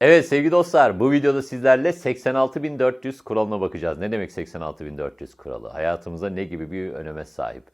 Evet sevgili dostlar bu videoda sizlerle 86.400 kuralına bakacağız. Ne demek 86.400 kuralı? Hayatımıza ne gibi bir öneme sahip?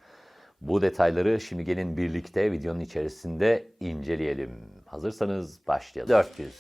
Bu detayları şimdi gelin birlikte videonun içerisinde inceleyelim. Hazırsanız başlayalım. 400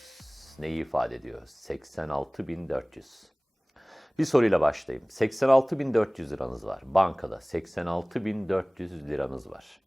neyi ifade ediyor? 86.400. Bir soruyla başlayayım. 86.400 liranız var. Bankada 86.400 liranız var.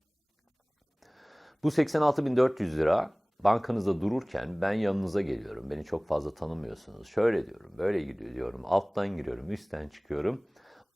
Bu 86.400 lira bankanızda dururken ben yanınıza geliyorum. Beni çok fazla tanımıyorsunuz. Şöyle diyorum, böyle gidiyor diyorum. Alttan giriyorum, üstten çıkıyorum.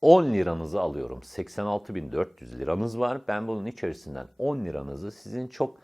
10 liranızı alıyorum. 86.400 liranız var. Ben bunun içerisinden 10 liranızı sizin çok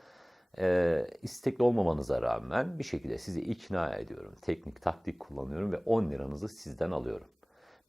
e, istekli olmamanıza rağmen bir şekilde sizi ikna ediyorum. Teknik, taktik kullanıyorum ve 10 liranızı sizden alıyorum.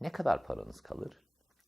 Ne kadar paranız kalır?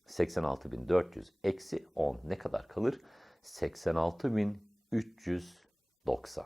86.400 eksi 10 ne kadar kalır? 86.390.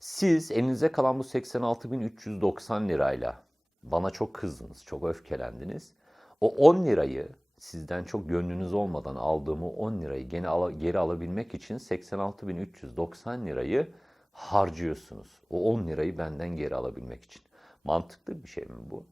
Siz elinize kalan bu 86.390 lirayla bana çok kızdınız, çok öfkelendiniz. O 10 lirayı sizden çok gönlünüz olmadan aldığım o 10 lirayı gene ala- geri alabilmek için 86.390 lirayı harcıyorsunuz. O 10 lirayı benden geri alabilmek için. Mantıklı bir şey mi bu?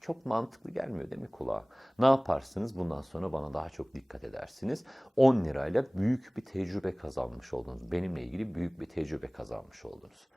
Çok mantıklı gelmiyor değil mi kulağa? Ne yaparsınız? Bundan sonra bana daha çok dikkat edersiniz. 10 lirayla büyük bir tecrübe kazanmış oldunuz. Benimle ilgili büyük bir tecrübe kazanmış oldunuz.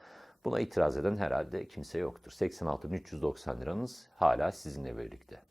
Buna itiraz eden herhalde kimse yoktur. 86.390 liranız hala sizinle birlikte.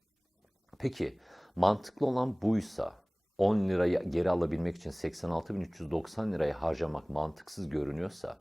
Peki mantıklı olan buysa 10 lirayı geri alabilmek için 86.390 lirayı harcamak mantıksız görünüyorsa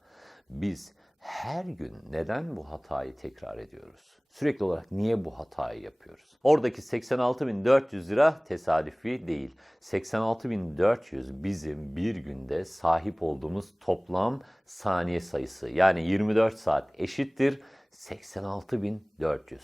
biz her gün neden bu hatayı tekrar ediyoruz? Sürekli olarak niye bu hatayı yapıyoruz? Oradaki 86.400 lira tesadüfi değil. 86.400 bizim bir günde sahip olduğumuz toplam saniye sayısı. Yani 24 saat eşittir 86.400.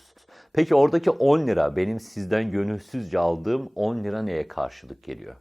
Peki oradaki 10 lira benim sizden gönülsüzce aldığım 10 lira neye karşılık geliyor?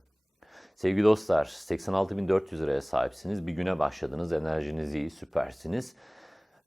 Sevgili dostlar 86.400 liraya sahipsiniz. Bir güne başladınız. Enerjiniz iyi, süpersiniz.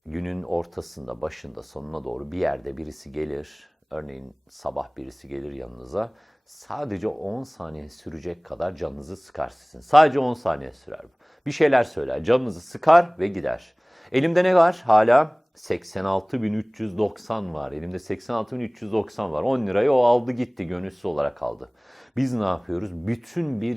Günün ortasında, başında, sonuna doğru bir yerde birisi gelir. Örneğin sabah birisi gelir yanınıza. Sadece 10 saniye sürecek kadar canınızı sıkar sizin. Sadece 10 saniye sürer bu. Bir şeyler söyler, canınızı sıkar ve gider. Elimde ne var? Hala 86.390 var. Elimde 86.390 var. 10 lirayı o aldı gitti. Gönülsüz olarak aldı. Biz ne yapıyoruz? Bütün bir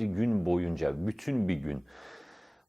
gün boyunca, bütün bir gün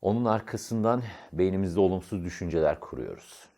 onun arkasından beynimizde olumsuz düşünceler kuruyoruz.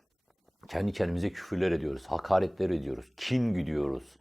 Kendi kendimize küfürler ediyoruz, hakaretler ediyoruz, kin güdüyoruz.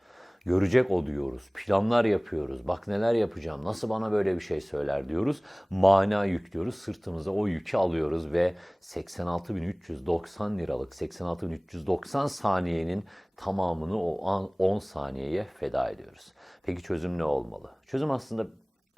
Görecek o diyoruz, planlar yapıyoruz. Bak neler yapacağım, nasıl bana böyle bir şey söyler diyoruz. Mana yüklüyoruz, sırtımıza o yükü alıyoruz ve 86.390 liralık, 86.390 saniyenin tamamını o an 10 saniyeye feda ediyoruz. Peki çözüm ne olmalı? Çözüm aslında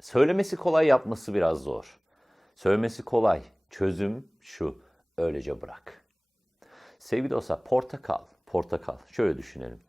söylemesi kolay, yapması biraz zor. Söylemesi kolay. Çözüm şu. Öylece bırak. Sevgili dostlar portakal. Portakal. Şöyle düşünelim.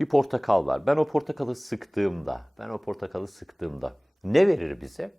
Bir portakal var. Ben o portakalı sıktığımda, ben o portakalı sıktığımda ne verir bize?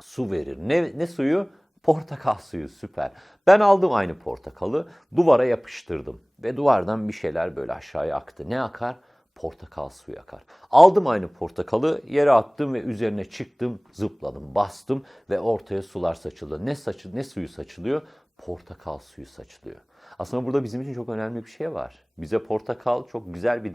Su verir. Ne, ne suyu? Portakal suyu süper. Ben aldım aynı portakalı, duvara yapıştırdım ve duvardan bir şeyler böyle aşağıya aktı. Ne akar? Portakal suyu akar. Aldım aynı portakalı, yere attım ve üzerine çıktım, zıpladım, bastım ve ortaya sular saçıldı. Ne saçı, ne suyu saçılıyor? Portakal suyu saçılıyor. Aslında burada bizim için çok önemli bir şey var. Bize portakal çok güzel bir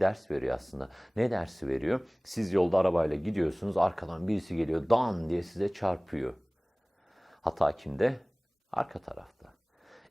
ders veriyor aslında. Ne dersi veriyor? Siz yolda arabayla gidiyorsunuz, arkadan birisi geliyor, dan diye size çarpıyor. Hata kimde? Arka tarafta.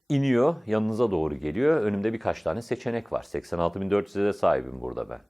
İniyor, yanınıza doğru geliyor. Önümde birkaç tane seçenek var. 86.400'e de sahibim burada ben.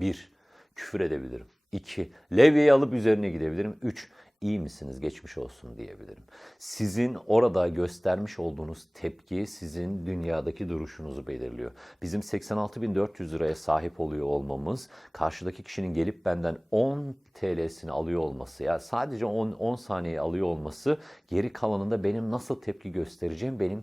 1. Küfür edebilirim. 2. Levyeyi alıp üzerine gidebilirim. 3. İyi misiniz, geçmiş olsun diyebilirim. Sizin orada göstermiş olduğunuz tepki sizin dünyadaki duruşunuzu belirliyor. Bizim 86.400 liraya sahip oluyor olmamız, karşıdaki kişinin gelip benden 10 TL'sini alıyor olması, ya sadece 10, 10 saniye alıyor olması, geri kalanında benim nasıl tepki göstereceğim benim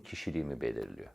kişiliğimi belirliyor.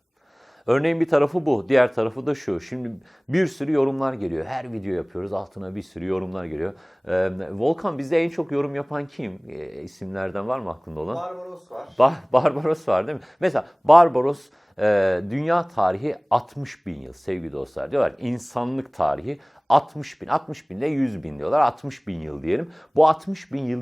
Örneğin bir tarafı bu, diğer tarafı da şu. Şimdi bir sürü yorumlar geliyor. Her video yapıyoruz, altına bir sürü yorumlar geliyor. Ee, Volkan bizde en çok yorum yapan kim? Ee, isimlerden var mı aklında olan? Barbaros var. Ba- Barbaros var değil mi? Mesela Barbaros e, dünya tarihi 60 bin yıl sevgili dostlar. Diyorlar ki insanlık tarihi 60 bin. 60 bin ile 100 bin diyorlar. 60 bin yıl diyelim. Bu 60 bin yıl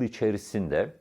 içerisinde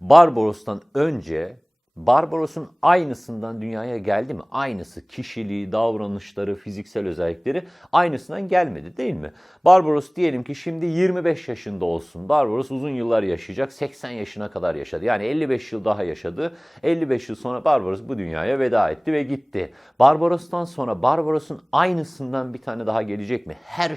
Barbaros'tan önce Barbaros'un aynısından dünyaya geldi mi? Aynısı kişiliği, davranışları, fiziksel özellikleri aynısından gelmedi değil mi? Barbaros diyelim ki şimdi 25 yaşında olsun. Barbaros uzun yıllar yaşayacak. 80 yaşına kadar yaşadı. Yani 55 yıl daha yaşadı. 55 yıl sonra Barbaros bu dünyaya veda etti ve gitti. Barbaros'tan sonra Barbaros'un aynısından bir tane daha gelecek mi? Her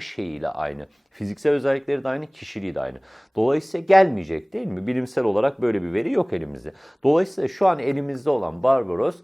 şeyiyle aynı. Fiziksel özellikleri de aynı, kişiliği de aynı. Dolayısıyla gelmeyecek değil mi? Bilimsel olarak böyle bir veri yok elimizde. Dolayısıyla şu an elimizde olan Barbaros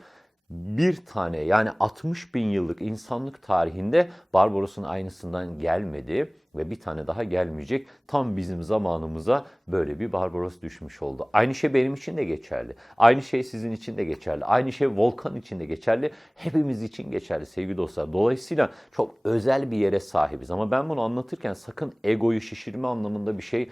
bir tane yani 60 bin yıllık insanlık tarihinde Barbaros'un aynısından gelmedi ve bir tane daha gelmeyecek. Tam bizim zamanımıza böyle bir Barbaros düşmüş oldu. Aynı şey benim için de geçerli. Aynı şey sizin için de geçerli. Aynı şey Volkan için de geçerli. Hepimiz için geçerli sevgili dostlar. Dolayısıyla çok özel bir yere sahibiz. Ama ben bunu anlatırken sakın egoyu şişirme anlamında bir şey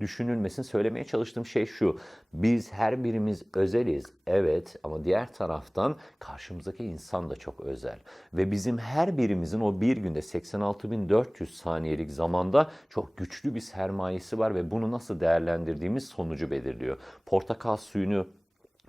düşünülmesin. Söylemeye çalıştığım şey şu. Biz her birimiz özeliz. Evet ama diğer taraftan karşımızdaki insan da çok özel. Ve bizim her birimizin o bir günde 86.400 saniyelik zamanda çok güçlü bir sermayesi var ve bunu nasıl değerlendirdiğimiz sonucu belirliyor. Portakal suyunu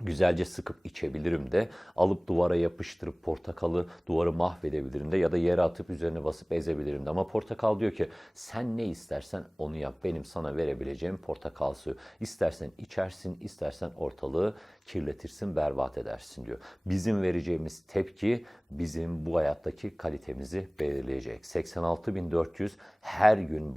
güzelce sıkıp içebilirim de alıp duvara yapıştırıp portakalı duvarı mahvedebilirim de ya da yere atıp üzerine basıp ezebilirim de. Ama portakal diyor ki sen ne istersen onu yap. Benim sana verebileceğim portakal suyu. İstersen içersin, istersen ortalığı kirletirsin, berbat edersin diyor. Bizim vereceğimiz tepki bizim bu hayattaki kalitemizi belirleyecek. 86.400 her gün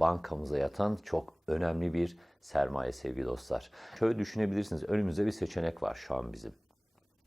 bankamıza yatan çok önemli bir sermaye sevgili dostlar. Şöyle düşünebilirsiniz. Önümüzde bir seçenek var şu an bizim.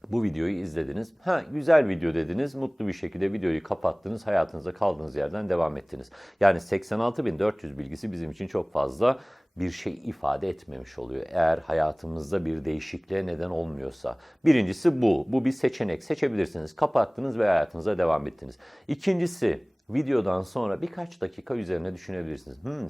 Bu videoyu izlediniz. Ha güzel video dediniz. Mutlu bir şekilde videoyu kapattınız. Hayatınıza kaldığınız yerden devam ettiniz. Yani 86.400 bilgisi bizim için çok fazla bir şey ifade etmemiş oluyor. Eğer hayatımızda bir değişikliğe neden olmuyorsa. Birincisi bu. Bu bir seçenek. Seçebilirsiniz. Kapattınız ve hayatınıza devam ettiniz. İkincisi Videodan sonra birkaç dakika üzerine düşünebilirsiniz. Hmm,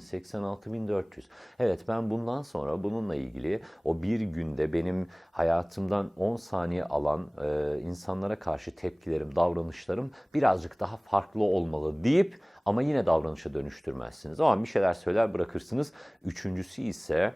86.400. Evet ben bundan sonra bununla ilgili o bir günde benim hayatımdan 10 saniye alan e, insanlara karşı tepkilerim, davranışlarım birazcık daha farklı olmalı deyip ama yine davranışa dönüştürmezsiniz. Ama bir şeyler söyler bırakırsınız. Üçüncüsü ise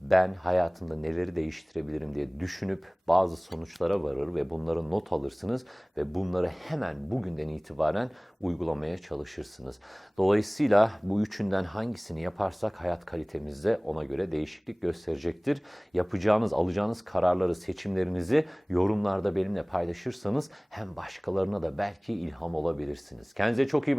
ben hayatımda neleri değiştirebilirim diye düşünüp bazı sonuçlara varır ve bunları not alırsınız ve bunları hemen bugünden itibaren uygulamaya çalışırsınız. Dolayısıyla bu üçünden hangisini yaparsak hayat kalitemizde ona göre değişiklik gösterecektir. Yapacağınız, alacağınız kararları, seçimlerinizi yorumlarda benimle paylaşırsanız hem başkalarına da belki ilham olabilirsiniz. Kendinize çok iyi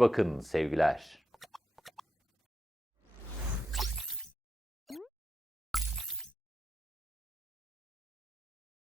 bakın sevgiler.